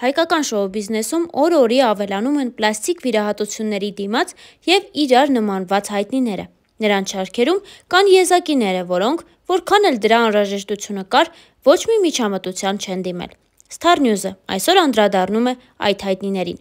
Հայկական շոու բիզնեսում օր-օրի ավելանում են պլաստիկ վիրահատությունների դիմաց եւ իրար նմանված հայտնիները։ Նրանց շարքերում կան եզակիները, որոնք, որքան էլ դրա անհրաժեշտությունը կար, ոչ մի միջամտության չեն դիմել։ Star News-ը այսօր անդրադառնում է այդ հայտնիներին։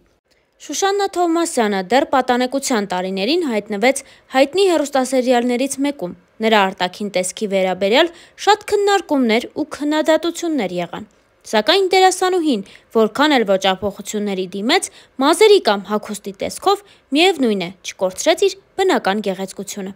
Շուշաննա Թովմասյանը դեռ պատանեկության տարիներին հայտնվեց հայտնի հեռուստասերիալներից մեկում։ Նրա արտաքին տեսքի վերաբերյալ շատ քննարկումներ ու քննադատություններ եղան։ Սակայն դերասանուհին, որքան էլ ոճափոխությունների դիմեց, մազերի կամ հագուստի տեսքով, միևնույն է, չկորցրեց իր բնական գեղեցկությունը։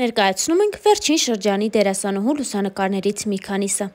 Ներկայացնում ենք վերջին շրջանի դերասանուհու լուսանկարներից մի քանիսը։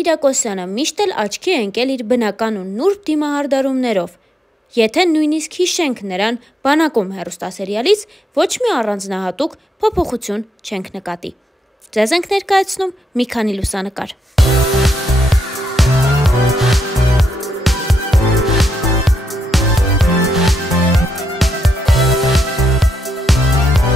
Կիրակոսյանը միշտ էլ աչքի ընկել իր բնական ու նուրբ դիմահարդարումներով։ Եթե նույնիսկ հիշենք նրան բանակում հեռուստասերիալից, ոչ մի առանձնահատուկ փոփոխություն չենք նկատի։ Ձեզ ենք ներկայացնում մի քանի լուսանկար։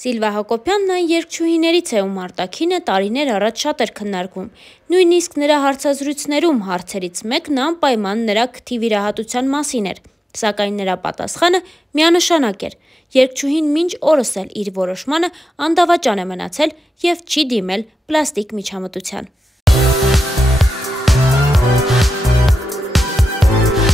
Սիլվա Հակոբյանն այն երգչուհիներից է, ում արտաքինը տարիներ առաջ շատ էր քննարկվում։ Նույնիսկ նրա հարցազրույցներում հարցերից մեկն անպայման նրա քթի վիրահատության մասին էր։ Սակայն նրա պատասխանը միանշանակ էր։ Երգչուհին մինչ օրս էլ իր որոշմանը անդավաճան է մնացել եւ չի դիմել պլաստիկ միջամտության։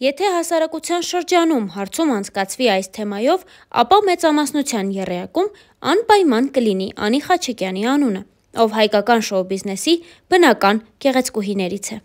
Եթե հասարակության շրջանում հարցում անցկացվի այս թեմայով, ապա մեծամասնության եռյակում անպայման կլինի Անի Խաչիկյանի անունը, ով հայկական շոու բիզնեսի բնական գեղեցկուհիներից է։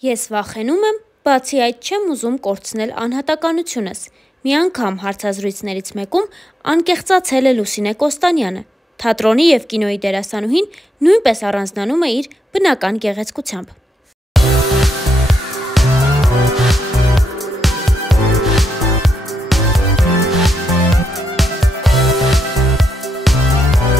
Ես վախենում եմ, բացի այդ չեմ ուզում կորցնել անհատականությունս։ Մի անգամ հարցազրույցներից մեկում անկեղծացել է Լուսինե Կոստանյանը։ Թատրոնի եւ կինոյի դերասանուհին նույնպես առանձնանում է իր բնական գեղեցկությամբ։